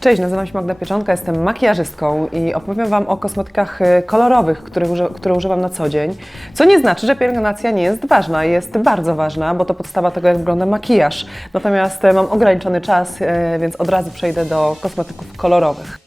Cześć, nazywam się Magda Pieczonka, jestem makijażystką i opowiem Wam o kosmetykach e, kolorowych, których które używam na co dzień. Co nie znaczy, że pielęgnacja nie jest ważna, jest bardzo ważna, bo to podstawa tego, jak wygląda makijaż. Natomiast e, mam ograniczony czas, e, więc od razu przejdę do kosmetyków kolorowych.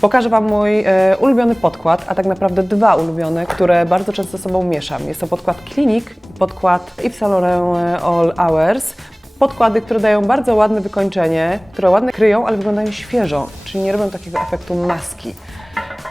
Pokażę Wam mój e, ulubiony podkład, a tak naprawdę dwa ulubione, które bardzo często ze sobą mieszam. Jest to podkład Clinique podkład Yves Saint Laurent All Hours. Podkłady, które dają bardzo ładne wykończenie, które ładnie kryją, ale wyglądają świeżo, czyli nie robią takiego efektu maski.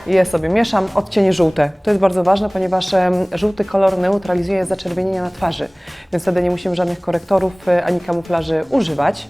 Je sobie mieszam, odcienie żółte. To jest bardzo ważne, ponieważ żółty kolor neutralizuje zaczerwienienia na twarzy, więc wtedy nie musimy żadnych korektorów e, ani kamuflaży używać.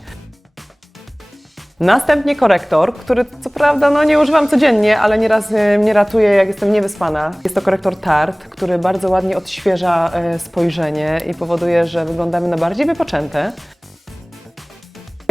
Następnie korektor, który co prawda no, nie używam codziennie, ale nieraz e, mnie ratuje, jak jestem niewyspana. Jest to korektor Tarte, który bardzo ładnie odświeża e, spojrzenie i powoduje, że wyglądamy na bardziej wypoczęte.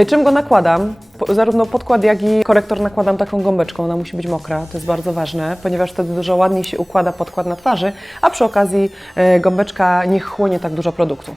E, Czym go nakładam? Po- Zarówno podkład, jak i korektor nakładam taką gąbeczką. Ona musi być mokra, to jest bardzo ważne, ponieważ wtedy dużo ładniej się układa podkład na twarzy, a przy okazji e, gąbeczka nie chłonie tak dużo produktu.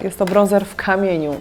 Jest to bronzer w kamieniu.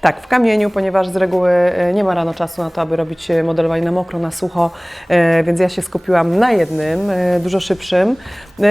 Tak, w kamieniu, ponieważ z reguły e, nie ma rano czasu na to, aby robić e, modelowanie na mokro, na sucho, e, więc ja się skupiłam na jednym, dużo szybszym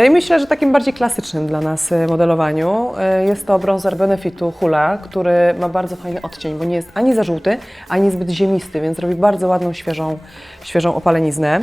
i myślę, że takim bardziej klasycznym dla nas modelowaniu. Jest to bronzer Benefitu Hula, który ma bardzo fajny odcień, bo nie jest ani za żółty, ani zbyt ziemisty, więc robi bardzo ładną, świeżą, świeżą opaleniznę.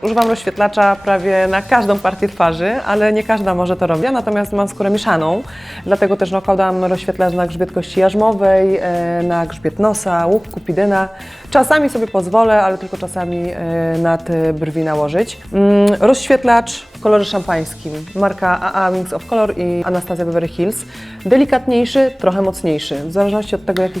Używam rozświetlacza prawie na każdą partię twarzy, ale nie każda może to robić. Ja natomiast mam skórę mieszaną, dlatego też nakładam rozświetlacz na grzbiet kości jarzmowej, e, na grzbiet nosa, łuk, kupidyna. Czasami sobie pozwolę, ale tylko czasami e, nad brwi nałożyć. Mm, Rozświetlacz w kolorze szampańskim. Marka AA Wings of Color i Anastasia Beverly Hills. Delikatniejszy, trochę mocniejszy. W zależności od tego, jaki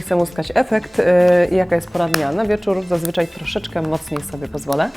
chcę uzyskać efekt e, i jaka jest pora dnia. Na wieczór zazwyczaj troszeczkę mocniej sobie pozwolę.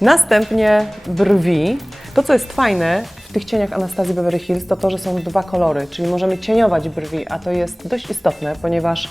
Następnie brwi. To, co jest fajne w tych cieniach Anastazji Beverly Hills, to to, że są dwa kolory, czyli możemy cieniować brwi, a to jest dość istotne, ponieważ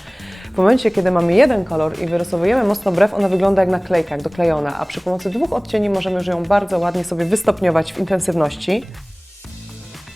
w momencie, kiedy mamy jeden kolor i wyrysowujemy mocno brew, ona wygląda jak naklejka, jak doklejona, a przy pomocy dwóch odcieni możemy już ją bardzo ładnie sobie wystopniować w intensywności.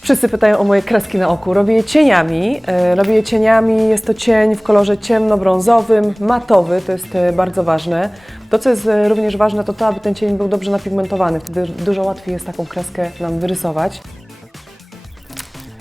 Wszyscy pytają o moje kreski na oku. Robię je cieniami. E, Robię je cieniami. Jest to cień w kolorze ciemnobrązowym, matowy, to jest e, bardzo ważne. To, co jest e, również ważne, to to, aby ten cień był dobrze napigmentowany. Wtedy dużo łatwiej jest taką kreskę nam wyrysować.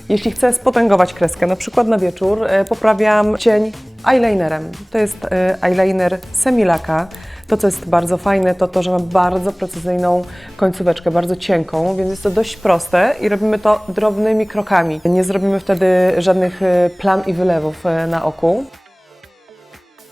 Jeśli chcę spotęgować kreskę, na przykład na wieczór, poprawiam cień eyelinerem. To jest e, eyeliner Semilaka. To, co jest bardzo fajne, to to, że ma bardzo precyzyjną końcóweczkę, bardzo cienką, więc jest to dość proste i robimy to drobnymi krokami. Nie zrobimy wtedy żadnych e, plam i wylewów e, na oku.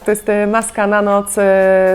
To jest e, maska na noc e,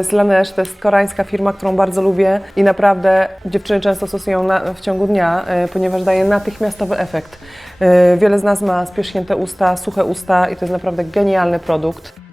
z Laneige, to jest koreańska firma, którą bardzo lubię i naprawdę dziewczyny często stosują w ciągu dnia, e, ponieważ daje natychmiastowy efekt. Wiele z nas ma spierzchnięte usta, suche usta i to jest naprawdę genialny produkt.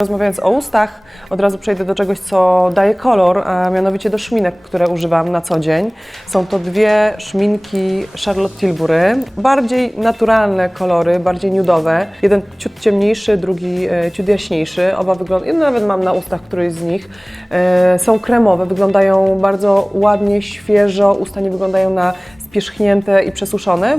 Rozmawiając o ustach, od razu przejdę do czegoś, co daje kolor, a mianowicie do szminek, które używam na co dzień. Są to dwie szminki Charlotte Tilbury, bardziej naturalne kolory, bardziej nudowe. Jeden ciut ciemniejszy, drugi e, ciut jaśniejszy. Oba wyglądają, nawet mam na ustach któryś z nich. E, są kremowe, wyglądają bardzo ładnie, świeżo. Usta nie wyglądają na spierzchnięte i przesuszone,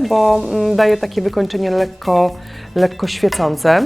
bo mm, daje takie wykończenie lekko, lekko świecące.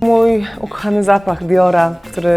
Mój ukochany zapach Diora, który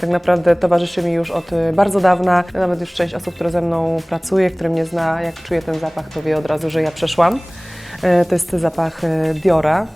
tak naprawdę towarzyszy mi już od y, bardzo dawna. Nawet już część osób, które ze mną pracuje, które mnie zna, jak czuje ten zapach, to wie od razu, że ja przeszłam. E, To jest zapach Diora.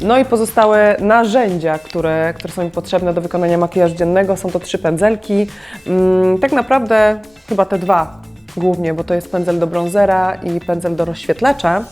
No i pozostałe narzędzia, które, które są mi potrzebne do wykonania makijażu dziennego, są to trzy pędzelki. Mm, Tak naprawdę chyba te dwa głównie, bo to jest pędzel do bronzera i pędzel do rozświetlacza.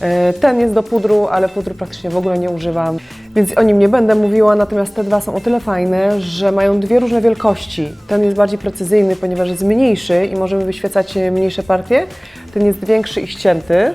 E, Ten jest do pudru, ale pudru praktycznie w ogóle nie używam, więc o nim nie będę mówiła, natomiast te dwa są o tyle fajne, że mają dwie różne wielkości. Ten jest bardziej precyzyjny, ponieważ jest mniejszy i możemy wyświecać mniejsze partie. Ten jest większy i ścięty,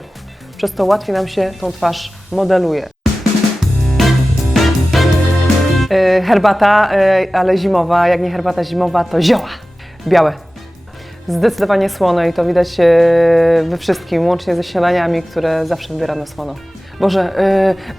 przez to łatwiej nam się tą twarz modeluje. E, Herbata, e, ale zimowa. Jak nie herbata zimowa, to zioła białe. Zdecydowanie słone i to widać e, we wszystkim, łącznie ze śniadaniami, które zawsze wybieram na słono. Boże,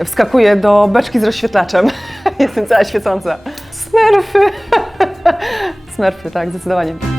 e, wskakuję do beczki z rozświetlaczem. Jestem cała świecąca. Smerfy! Smerfy, tak, zdecydowanie.